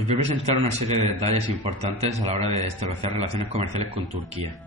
Os voy a presentar una serie de detalles importantes a la hora de establecer relaciones comerciales con Turquía.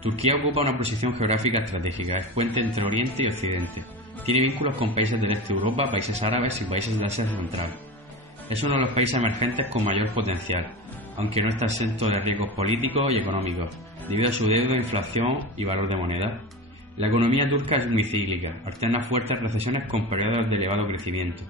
Turquía ocupa una posición geográfica estratégica, es puente entre Oriente y Occidente. Tiene vínculos con países del este de Europa, países árabes y países de Asia Central. Es uno de los países emergentes con mayor potencial, aunque no está exento de riesgos políticos y económicos, debido a su deuda, inflación y valor de moneda. La economía turca es muy cíclica, alterna fuertes recesiones con periodos de elevado crecimiento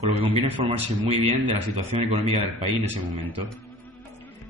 por lo que conviene informarse muy bien de la situación económica del país en ese momento.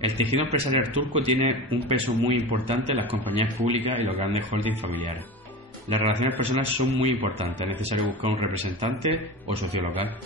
El tejido empresarial turco tiene un peso muy importante en las compañías públicas y los grandes holdings familiares. Las relaciones personales son muy importantes, es necesario buscar un representante o socio local.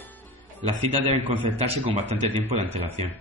Las citas deben concertarse con bastante tiempo de antelación.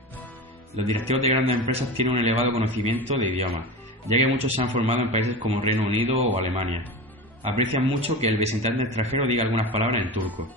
Los directivos de grandes empresas tienen un elevado conocimiento de idiomas, ya que muchos se han formado en países como Reino Unido o Alemania. Aprecian mucho que el visitante extranjero diga algunas palabras en turco.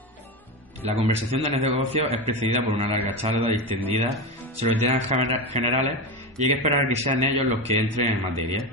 La conversación de negocios es precedida por una larga charla distendida sobre temas generales y hay que esperar que sean ellos los que entren en materia.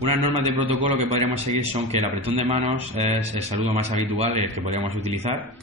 Unas normas de protocolo que podríamos seguir son que el apretón de manos es el saludo más habitual el que podríamos utilizar.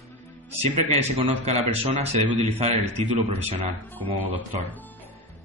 Siempre que se conozca a la persona se debe utilizar el título profesional, como doctor.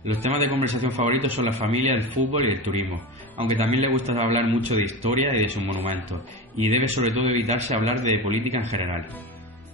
Los temas de conversación favoritos son la familia, el fútbol y el turismo, aunque también le gusta hablar mucho de historia y de sus monumentos, y debe sobre todo evitarse hablar de política en general.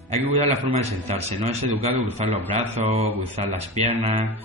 Hay que cuidar la forma de sentarse, no es educado cruzar los brazos, cruzar las piernas.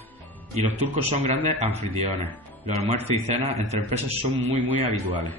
Y los turcos son grandes anfitriones. Los almuerzos y cenas entre empresas son muy muy habituales.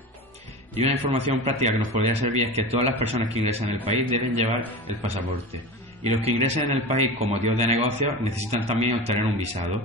Y una información práctica que nos podría servir es que todas las personas que ingresan el país deben llevar el pasaporte. Y los que ingresen en el país como dios de negocios necesitan también obtener un visado.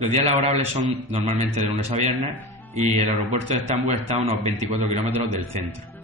Los días laborables son normalmente de lunes a viernes y el aeropuerto de Estambul está a unos 24 kilómetros del centro.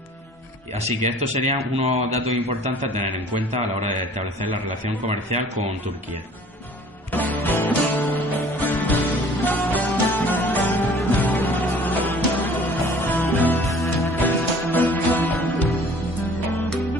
Así que estos serían unos datos importantes a tener en cuenta a la hora de establecer la relación comercial con Turquía.